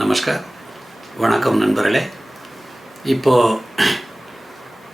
நமஸ்கார். வணக்கம் நண்பர்களே. இப்போது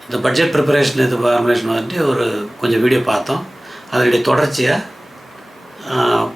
இந்த பட்ஜெட் ப்ரிப்பரேஷன் இது ஃபார்முலேஷன் வந்துட்டு ஒரு கொஞ்சம் வீடியோ பார்த்தோம். அதனுடைய தொடர்ச்சியாக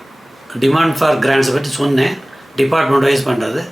டிமாண்ட் ஃபார் கிராண்ட்ஸை பற்றி சொன்னேன். டிபார்ட்மெண்ட் வைஸ் பண்ணுறது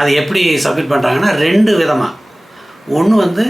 அது எப்படி சப்மிட் பண்ணுறாங்கன்னா ரெண்டு விதமாக ஒன்று வந்து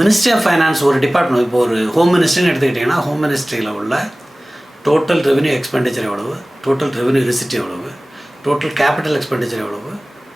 மினிஸ்ட்ரி ஆஃப் ஃபைனான்ஸ் ஒரு டிபார்ட்மெண்ட் இப்போ ஒரு ஹோம் மினிஸ்ட்ரின்னு எடுத்துக்கிட்டிங்கன்னா ஹோம் மினிஸ்ட்ரியில் உள்ள டோட்டல் ரெவென்யூ எக்ஸ்பெண்டிச்சர் எவ்வளவு? டோட்டல் ரெவென்யூ ரிசிட் எவ்வளவு? டோட்டல் கேபிட்டல் எக்ஸ்பெண்டிச்சர் எவ்வளவு?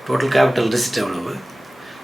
டோட்டல் கேபிட்டல் ரிசிட் எவ்வளவு?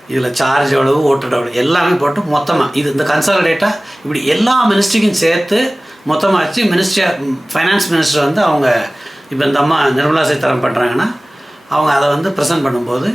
இதில் சார்ஜ் எவ்வளவு? ஓட்டட் எவ்வளவு? எல்லாமே போட்டு மொத்தமாக இது இந்த கன்சாலிடேட்டாக இப்படி எல்லா மினிஸ்ட்ரிக்கும் சேர்த்து மொத்தமாக வச்சு மினிஸ்ட்ரி ஃபைனான்ஸ் மினிஸ்டர் வந்து அவங்க இப்போ இந்த அம்மா நிர்மலா சீதாராமன் பண்ணுறாங்கன்னா அவங்க அதை வந்து ப்ரெசென்ட் பண்ணும்போது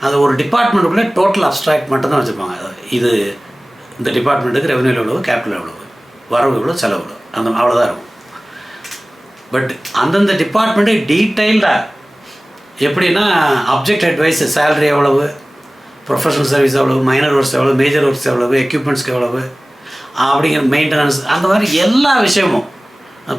அது ஒரு டிபார்ட்மெண்ட்டுக்குள்ளே டோட்டல் அப்ஸ்ட்ராக்ட் மட்டும்தான் வச்சுருப்பாங்க இது இந்த டிபார்ட்மெண்ட்டுக்கு ரெவன்யூ எவ்வளவு கேபிட்டல் எவ்வளவு வரவு எவ்வளோ செலவு எவ்வளோ அந்த அவ்வளோதான் இருக்கும். பட் அந்தந்த டிபார்ட்மெண்ட்டு டீட்டெயில்டாக எப்படின்னா அப்ஜெக்ட் அட்வைஸ் சேலரி எவ்வளவு ப்ரொஃபஷனல் சர்வீஸ் எவ்வளவு மைனர் ஒர்க்ஸ் எவ்வளவு மேஜர் ஒர்க்ஸ் எவ்வளவு எக்யூப்மெண்ட்ஸ்க்கு எவ்வளவு அப்படிங்கிற மெயின்டெனன்ஸ் அந்த மாதிரி எல்லா விஷயமும்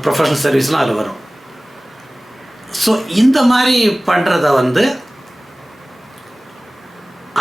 ப்ரொஃபஷனல் சர்வீஸ்லாம் அதில் வரும். ஸோ இந்த மாதிரி பண்ணுறத வந்து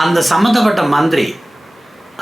அந்த சம்மந்தப்பட்ட மந்திரி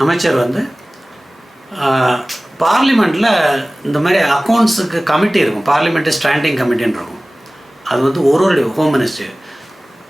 அமைச்சர் வந்து பார்லிமெண்ட்டில் இந்த மாதிரி அக்கௌண்ட்ஸுக்கு கமிட்டி இருக்கும். பார்லிமெண்ட்டு ஸ்டாண்டிங் கமிட்டின்னு இருக்கும். அது வந்து ஒரு ஒரு home minister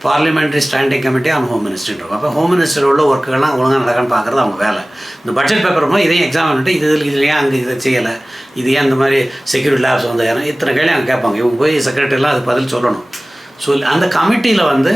parliamentary standing committee on home மினிஸ்ட்ரின்னு இருக்கும் அப்போ ஹோம் மினிஸ்டர் உள்ள ஒர்க்குகள்லாம் ஒழுங்காக நடக்கான்னு பார்க்குறது அவங்க வேலை. இந்த பட்ஜெட் பேப்பர் போது இதையும் எக்ஸாம் பண்ணிட்டு இது இதில் ஏன் அங்கே இதை செய்யலை? இது ஏன் இந்த மாதிரி செக்யூரிட்டி லேப்ஸ் வந்து ஏன்னா இத்தனை கேள்வி அங்கே கேட்பாங்க. இவங்க போய் செக்ரட்டரிலாம் அது பதில் சொல்லணும். சொல் அந்த கமிட்டியில் வந்து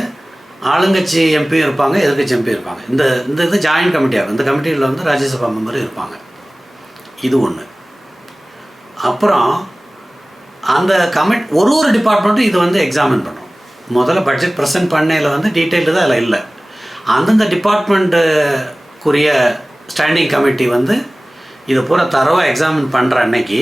ஆளுங்கட்சி எம்பியும் இருப்பாங்க எதிர்கட்சி எம்பியும் இருப்பாங்க. இந்த இந்த இது ஜாயின்ட் கமிட்டியாக இந்த கமிட்டியில் வந்து ராஜ்யசபா மெம்பரும் இருப்பாங்க. இது ஒன்று அப்புறம் அந்த கமிட் ஒரு ஒரு டிபார்ட்மெண்ட்டும் இது வந்து எக்ஸாமின் பண்ணும். முதல்ல பட்ஜெட் ப்ரெசென்ட் பண்ணையில் வந்து டீட்டெயில்டு தான் அதில் இல்லை. அந்தந்த டிபார்ட்மெண்ட்டுக்குரிய ஸ்டாண்டிங் கமிட்டி வந்து இதை பூரா தரவாக எக்ஸாமின் பண்ணுற அன்னைக்கு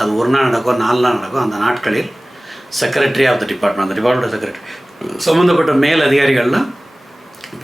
அது ஒரு நாள் நடக்கும் நாலு நாள் நடக்கும் அந்த நாட்களில் செக்ரட்டரி ஆஃப் த டிபார்ட்மெண்ட் அந்த டிபார்ட்மெண்ட் செக்ரட்டரி சம்மந்தப்பட்ட மேல் அதிகாரிகள்லாம்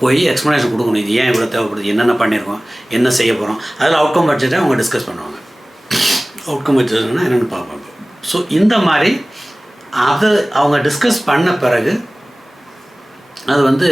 போய் எக்ஸ்ப்ளனேஷன் கொடுக்கணும். இது ஏன் இவ்வளோ தேவைப்படுது? என்னென்ன பண்ணியிருக்கோம் என்ன செய்ய போகிறோம் அதில் அவுட்கம் பட்ஜெட்டை அவங்க டிஸ்கஸ் பண்ணுவாங்க. அவுட்கம் பட்ஜெட்னா என்னென்னு பார்ப்பாங்க. ஸோ இந்த மாதிரி அது அவங்க டிஸ்கஸ் பண்ண பிறகு அது வந்து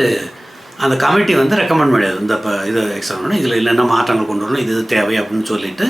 அந்த கமிட்டி வந்து ரெக்கமெண்ட் பண்ணியது. இந்த இப்போ இது எக்ஸாம் இதில் என்னென்ன மாற்றங்கள் கொண்டு வரணும் இது இது தேவை அப்படின்னு சொல்லிட்டு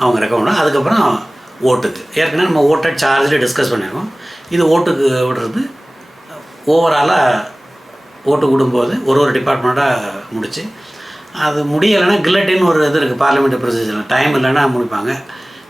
அவங்க ரெக்கமெண்ட் அதுக்கப்புறம் ஓட்டுக்கு ஏற்கனவே நம்ம ஓட்டை சார்ஜில் டிஸ்கஸ் பண்ணியிருக்கோம். இது ஓட்டுக்கு விடுறது ஓவராலாக ஓட்டு விடும்போது ஒரு ஒரு டிபார்ட்மெண்ட்டாக முடிச்சு அது முடியலைன்னா கில்லட்டின்னு ஒரு இது இருக்குது பார்லிமெண்ட் ப்ரொசீஜர் டைம் இல்லைன்னா முடிப்பாங்க.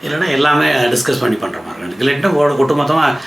இல்லைன்னா எல்லாமே டிஸ்கஸ் பண்ணி பண்ணுற மாதிரி இருக்கு. கில்லட்டும் ஓட ஒட்டுமொத்தமாக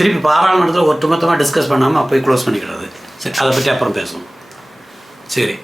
திருப்பி பாராளுமன்றத்தில் ஒட்டுமொத்தமாக டிஸ்கஸ் பண்ணாமல் அப்போயே க்ளோஸ் பண்ணிக்கிறது. சரி அதை பற்றி அப்புறம் பேசுவோம். சரி.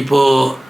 இப்போது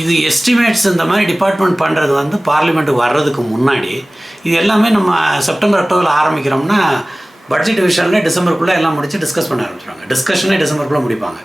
இது எஸ்டிமேட்ஸ் இந்த மாதிரி டிபார்ட்மெண்ட் பண்ணுறது வந்து பார்லிமெண்ட்டுக்கு வர்றதுக்கு முன்னாடி இது எல்லாமே நம்ம செப்டம்பர் அக்டோபரில் ஆரம்பிக்கிறோம்னா பட்ஜெட் விஷயம்ல டிசம்பருக்குள்ளே எல்லாம் முடித்து டிஸ்கஸ் பண்ண ஆரம்பிச்சிருவாங்க. டிஸ்கஷனே டிசம்பருக்குள்ளே முடிப்பாங்க.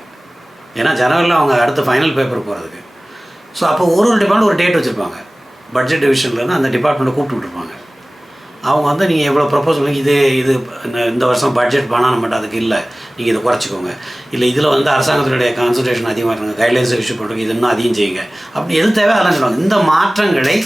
ஏன்னா ஜனவரியில் அவங்க அடுத்த ஃபைனல் பேப்பர் போகிறதுக்கு ஸோ அப்போ ஒரு ஒரு டிபார்ட்மெண்ட் ஒரு டேட் வச்சுருப்பாங்க. பட்ஜெட் டிவிஷன்லேருந்து அந்த டிபார்ட்மெண்ட்டை கூப்பிட்டு விட்டுருப்பாங்க. அவங்க வந்து நீங்கள் எவ்வளோ ப்ரப்போஸ் பண்ணி இது இது இந்த- இந்த வருஷம் பட்ஜெட் பண்ணால் நம்மகிட்ட அதுக்கு இல்லை. நீங்கள் இதை குறைச்சிக்கோங்க. இல்லை இதில் வந்து அரசாங்கத்தினுடைய கான்சன்ட்ரேஷன் அதிகமாக இருக்காங்க. கைட்லைன்ஸ் இஷ்யூ பண்ணுறோம் இது இன்னும் அதிகம் செய்யுங்க. அப்படி எது தேவை அதெல்லாம் சொல்லுவாங்க. இந்த மாற்றங்களை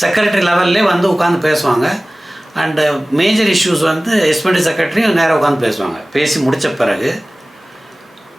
செக்ரட்டரி லெவல்லே வந்து உட்காந்து பேசுவாங்க. அண்டு மேஜர் இஷ்யூஸ் வந்து எஸ்பெண்டி செக்ரட்டரியும் நேராக உட்காந்து பேசுவாங்க. பேசி முடித்த பிறகு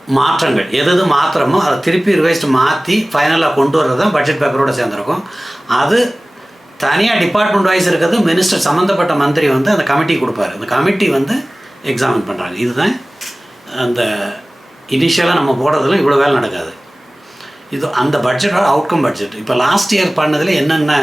மாற்றங்கள். எது எது மாத்திரமோ அதை திருப்பி ரிவைஸ்ட் மாற்றி ஃபைனலாக கொண்டு வர்றது தான் பட்ஜெட் பேப்பரோடு சேர்ந்துருக்கும். அது தனியாக டிபார்ட்மெண்ட் வைஸ் இருக்கிறது மினிஸ்டர் சம்மந்தப்பட்ட மந்திரி வந்து அந்த கமிட்டி கொடுப்பாரு. அந்த கமிட்டி வந்து எக்ஸாமின் பண்ணுறாங்க இதுதான் அந்த இனிஷியலாக நம்ம போடுறதுல இவ்வளோ வேலை நடக்காது. இது அந்த பட்ஜெட்டோட அவுட்கம் பட்ஜெட் இப்போ லாஸ்ட் இயர் பண்ணதில் என்னென்ன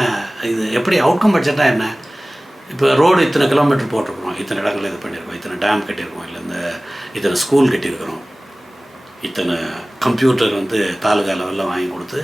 இது எப்படி அவுட்கம் பட்ஜெட்டாக என்ன? இப்போ ரோடு இத்தனை கிலோமீட்டர் போட்டிருக்கிறோம். இத்தனை இடங்கள் இது பண்ணியிருக்கோம். இத்தனை டேம் கட்டியிருக்கோம். இல்லை இந்த இத்தனை ஸ்கூல் கட்டியிருக்கிறோம். இத்தனை கம்ப்யூட்டர் வந்து தாலுகா லெவலில் வாங்கி கொடுத்து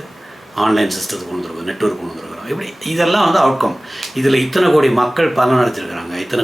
ஆன்லைன் சிஸ்டத்துக்கு கொண்டு வந்துருக்கோம் நெட்ஒர்க் கொண்டு வந்துருக்கிறோம். இப்படி இதெல்லாம் வந்து அவுட்கம் இதில் இத்தனை கோடி மக்கள் பலன் அடைச்சிருக்கிறாங்க இத்தனை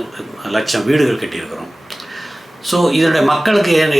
லட்சம் வீடுகள் கட்டியிருக்கிறோம். ஸோ இதனுடைய மக்களுக்கு ஏன்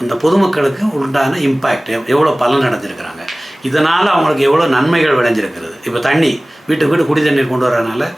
அந்த பொதுமக்களுக்கு உண்டான இம்பேக்ட் எவ்வளோ பலன் அடைஞ்சிருக்கிறாங்க? இதனால் அவங்களுக்கு எவ்வளோ நன்மைகள் விளைஞ்சிருக்கிறது? இப்போ தண்ணி வீட்டுக்கு வீடு குடி தண்ணீர் கொண்டு வரதுனால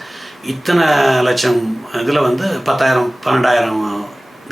இத்தனை லட்சம் இதில் வந்து பத்தாயிரம் பன்னெண்டாயிரம்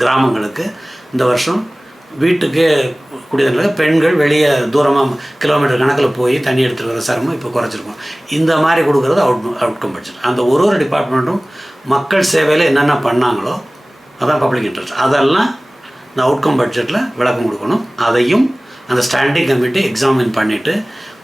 கிராமங்களுக்கு இந்த வருஷம் வீட்டுக்கு குடிதண்ணீர் பெண்கள் வெளியே தூரமாக கிலோமீட்டர் கணக்கில் போய் தண்ணி எடுத்துகிட்டு வர சிரமம் இப்போ குறைச்சிருக்கோம் இந்த மாதிரி கொடுக்குறது அவுட் அவுட்கம் பட்ஜெட் அந்த ஒரு ஒரு டிபார்ட்மெண்ட்டும் மக்கள் சேவையில் என்னென்ன பண்ணாங்களோ அதான் பப்ளிக் இன்ட்ரெஸ்ட் அதெல்லாம் இந்த அவுட்கம் பட்ஜெட்டில் விளக்கம் கொடுக்கணும். அதையும் அந்த ஸ்டாண்டிங் கமிட்டி எக்ஸாமின் பண்ணிவிட்டு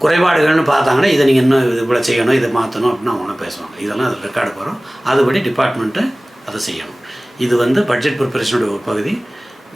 குறைபாடுகள்னு பார்த்தாங்கன்னா இதை நீங்கள் இன்னும் இது போல் செய்யணும் இதை மாற்றணும் அப்படின்னு அவங்க பேசுவாங்க. இதெல்லாம் அதில் ரெக்கார்டு வரும் அதுபடி டிபார்ட்மெண்ட்டு அதை செய்யணும். இது வந்து பட்ஜெட் ப்ரிப்பரேஷனுடைய ஒரு பகுதி.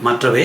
மற்றவை